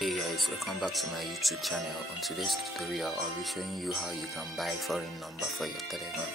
hey guys welcome back to my youtube channel. On today's tutorial i'll be showing you how you can buy foreign number for your telegram.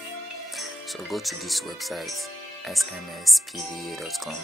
So go to this website smspva.com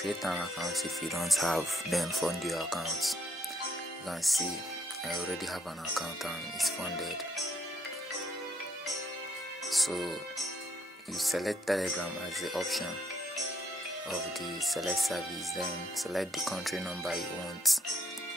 create an account if you don't have then fund your account. You can see i already have an account and it's funded. So you select telegram as the option of the select service then select the country number you want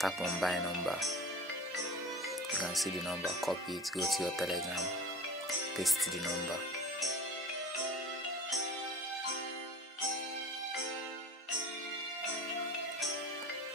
tap on buy number. You can see the number copy it go to your telegram paste the number.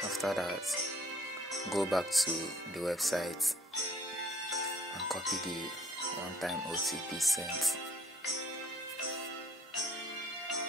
After that go back to the website and copy the one-time OTP sent.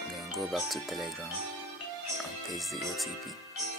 Then go back to telegram and paste the OTP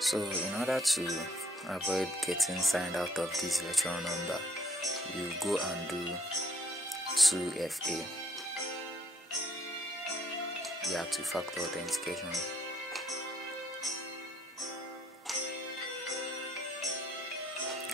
so in order to avoid getting signed out of this virtual number you go and do 2FA yeah two-factor authentication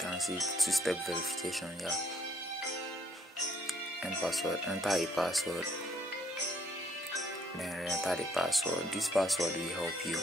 can see two-step verification yeah. And password enter a password. Then enter the password. This password will help you.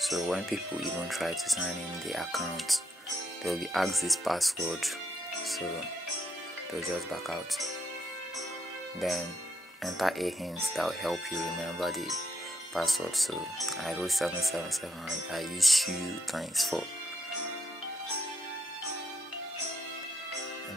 So when people even try to sign in the account they'll be asked this password. So they'll just back out. Then enter a hint that will help you remember the password. So i wrote 777 and i use shoe times 4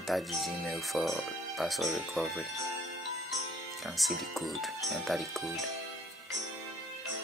enter the gmail for password recovery. You can see the code. Enter the code.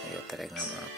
On your telegram app.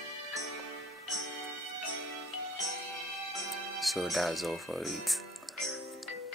So that's all for it.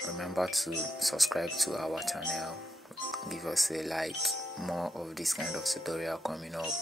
Remember to subscribe to our channel. Give us a like. More of this kind of tutorial coming up.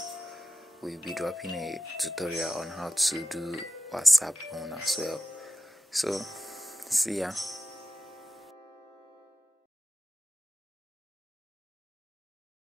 We'll be dropping a tutorial on how to do whatsapp on as well. So see ya